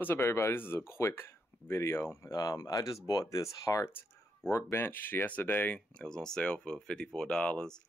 What's up, everybody? This is a quick video. Um, I just bought this Hart workbench yesterday. It was on sale for $54.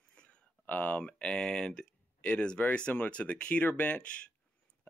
Um, and it is very similar to the Keter bench.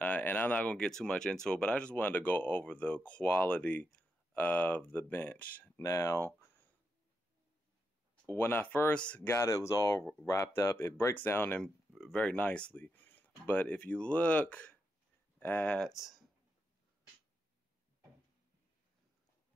Uh, and I'm not going to get too much into it, but I just wanted to go over the quality of the bench. Now, when I first got it, it was all wrapped up. It breaks down in very nicely. But if you look at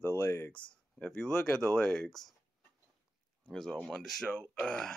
the legs, if you look at the legs, here's what I wanted to show. Uh,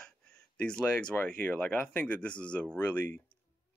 these legs right here, like I think that this is a really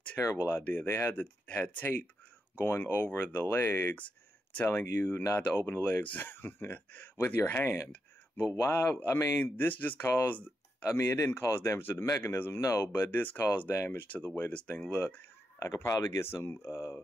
terrible idea. They had the had tape going over the legs telling you not to open the legs with your hand. But why? I mean, this just caused. I mean, it didn't cause damage to the mechanism, no, but this caused damage to the way this thing looked. I could probably get some uh,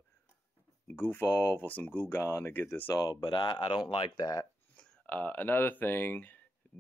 goof off or some goo gone to get this off, but I, I don't like that. Uh, another thing,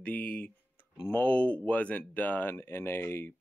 the mold wasn't done in a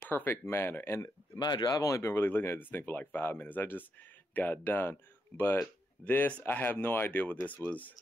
perfect manner. And mind you, I've only been really looking at this thing for like five minutes. I just got done. But this, I have no idea what this was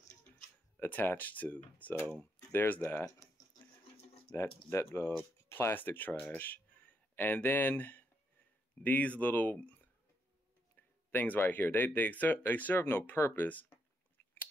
attached to. So there's that. That that uh, plastic trash, and then these little things right here. They they ser they serve no purpose.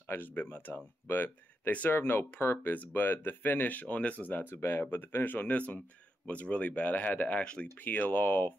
I just bit my tongue, but they serve no purpose. But the finish on this one's not too bad. But the finish on this one was really bad. I had to actually peel off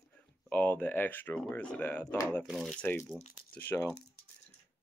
all the extra. Where is it at? I thought I left it on the table to show.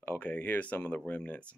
Okay, here's some of the remnants.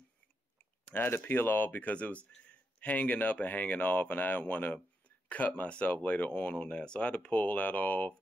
I had to peel off because it was hanging up and hanging off, and I didn't want to cut myself later on on that. So I had to pull that off.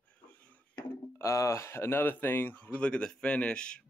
Uh, another thing, we look at the finish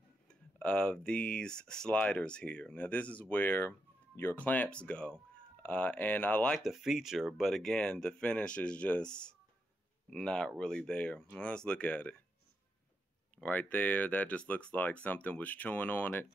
of these sliders here. Now this is where your clamps go. Uh, and I like the feature, but again, the finish is just not really there. Let's look at it. Right there, that just looks like something was chewing on it.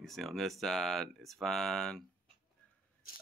You see on this side, it's fine.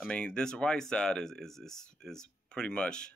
I mean, this right side is is is, is pretty much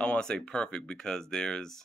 I want to say perfect because there's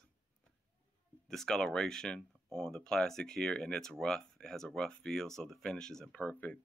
discoloration on the plastic here and it's rough. It has a rough feel, so the finish isn't perfect.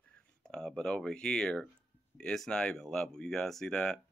Uh, but over here, it's not even level. You guys see that?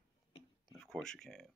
Of course you can.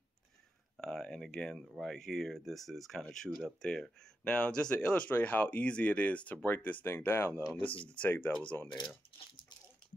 Uh, and again, right here, this is kind of chewed up there. Now, just to illustrate how easy it is to break this thing down, though, this is the tape that was on there.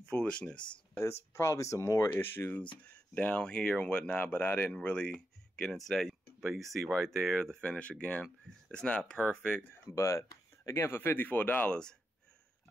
Foolishness. There's probably some more issues down here and whatnot, but I didn't really get into that. But you see right there, the finish again. It's not perfect, but again, for $54,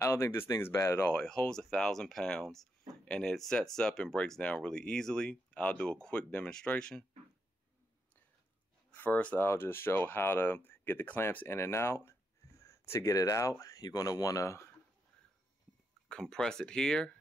I don't think this thing is bad at all. It holds a thousand pounds and it sets up and breaks down really easily. I'll do a quick demonstration. First, I'll just show how to get the clamps in and out. To get it out, you're going to want to compress it here.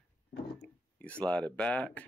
You slide it back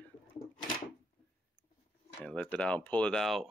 and lift it out and pull it out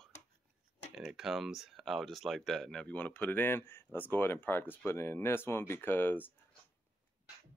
and it comes out just like that. Now if you want to put it in, let's go ahead and practice putting in this one because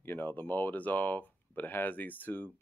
you know the mold is off, but it has these two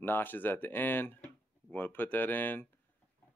notches at the end. You want to put that in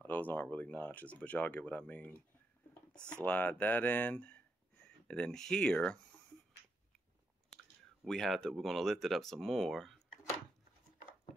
oh, those aren't really notches, but y'all get what I mean. Slide that in. And then here, we have to, we're going to lift it up some more.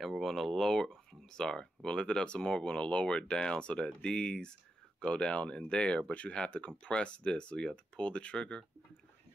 And we're going to lower, I'm sorry, to lift it up some more. We're going to lower it down so that these go down in there. But you have to compress this. So you have to pull the trigger,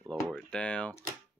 lower it down,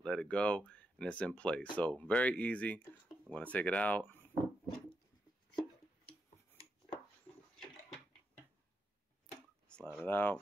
let it go, and it's in place. So very easy. I'm going to take it out. slide it out.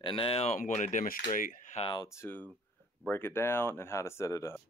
And now I'm going to demonstrate how to break it down and how to set it up.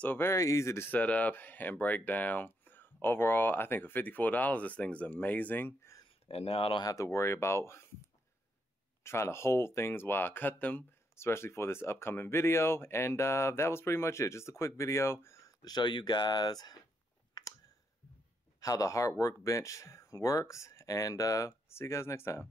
So very easy to set up and break down. Overall, I think for $54, this thing is amazing. And now I don't have to worry about trying to hold things while I cut them, especially for this upcoming video. And uh, that was pretty much it. Just a quick video to show you guys how the Hart Workbench works. And uh, see you guys next time.